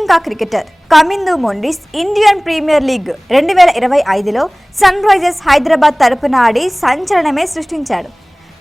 Sri Lanka cricketer Kamindu Mendis Indian Premier League రెండు వేల ఇరవై ఐదులో సన్ రైజర్స్ హైదరాబాద్ తరపున ఆడి సంచలనమే సృష్టించాడు.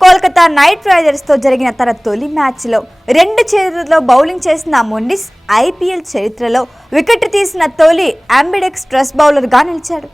కోల్కతా నైట్ రైడర్స్తో జరిగిన తన తొలి మ్యాచ్లో రెండు చేతులతో బౌలింగ్ చేసిన మొండిస్ ఐపీఎల్ చరిత్రలో వికెట్ తీసిన తొలి అంబిడెక్స్ ట్రస్ బౌలర్గా నిలిచాడు.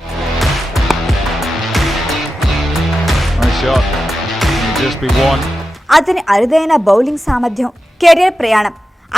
అతని అరుదైన బౌలింగ్ సామర్థ్యం కెరీర్ ప్రయాణం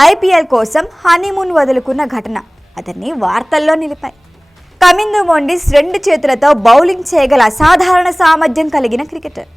ఐపీఎల్ కోసం హనీమూన్ వదులుకున్న ఘటన. అతన్ని వార్తల్లో నిలిపాయి. కమిందు మొండిస్ రెండు చేతులతో బౌలింగ్ చేయగల అసాధారణ సామర్థ్యం కలిగిన క్రికెటర్.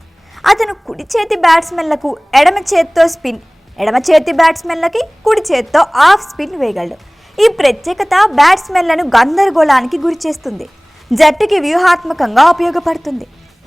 అతను కుడి చేతి బ్యాట్స్మెన్లకు ఎడమ చేత్తో స్పిన్ ఎడమ చేతి బ్యాట్స్మెన్లకి కుడి చేత్తో ఆఫ్ స్పిన్ వేయగలడు. ఈ ప్రత్యేకత బ్యాట్స్మెన్లను గందరగోళానికి గురిచేస్తుంది జట్టుకి వ్యూహాత్మకంగా ఉపయోగపడుతుంది.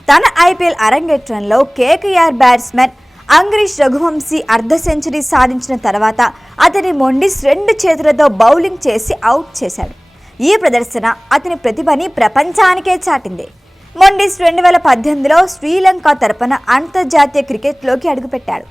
తన ఐపీఎల్ అరంగేట్రంలో కేకేఆర్ బ్యాట్స్మెన్ అంగ్రీష్ రఘువంశీ అర్ధ సెంచరీ సాధించిన తర్వాత అతని మొండిస్ రెండు చేతులతో బౌలింగ్ చేసి అవుట్ చేశాడు. ఈ ప్రదర్శన అతని ప్రతిభని ప్రపంచానికే చాటింది. మొండిస్ రెండు వేల పద్దెనిమిదిలో శ్రీలంక తరపున అంతర్జాతీయ క్రికెట్లోకి అడుగుపెట్టాడు.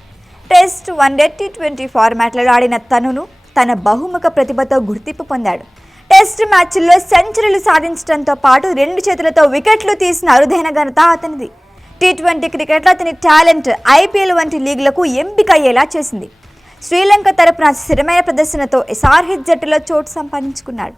Test one day T twenty ఫార్మాట్లలో ఆడిన తనును తన బహుముఖ ప్రతిభతో గుర్తింపు పొందాడు. టెస్ట్ మ్యాచ్ల్లో సెంచరీలు సాధించడంతో పాటు రెండు చేతులతో వికెట్లు తీసిన అరుదైన ఘనత అతనిది. టీ ట్వంటీ క్రికెట్లో అతని టాలెంట్ ఐపీఎల్ వంటి లీగ్లకు ఎంపిక అయ్యేలా చేసింది. శ్రీలంక తరపున స్థిరమైన ప్రదర్శనతో ఎస్ఆర్హెచ్ జట్టులో చోటు సంపాదించుకున్నాడు.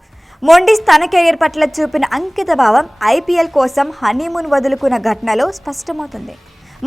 మొండిస్ తన కెరీర్ పట్ల చూపిన అంకిత భావం ఐపీఎల్ కోసం హనీమూన్ వదులుకున్న ఘటనలో స్పష్టమవుతుంది.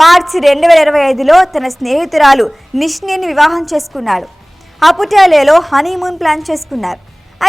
మార్చి రెండు వేల ఇరవై ఐదులో తన స్నేహితురాలు నిష్నిని వివాహం చేసుకున్నాడు. అపుటాలేలో హనీమూన్ ప్లాన్ చేసుకున్నారు.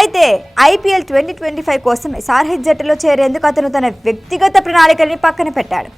అయితే ఐపీఎల్ ట్వంటీ ట్వంటీ ఫైవ్ కోసం ఎస్ఆర్హెచ్ జట్టులో చేరేందుకు అతను తన వ్యక్తిగత ప్రణాళికల్ని పక్కన పెట్టాడు.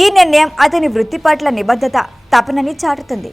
ఈ నిర్ణయం అతని వృత్తి పట్ల నిబద్ధత తపనని చాటుతుంది.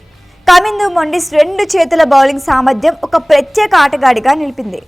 కమిందు మొండిస్ రెండు చేతుల బౌలింగ్ సామర్థ్యం ఒక ప్రత్యేక ఆటగాడిగా నిలిపింది.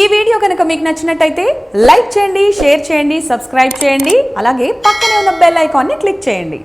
ఈ వీడియో కనుక మీకు నచ్చినట్టయితే లైక్ చేయండి షేర్ చేయండి సబ్స్క్రైబ్ చేయండి అలాగే పక్కనే ఉన్న బెల్ ఐకాన్ని క్లిక్ చేయండి.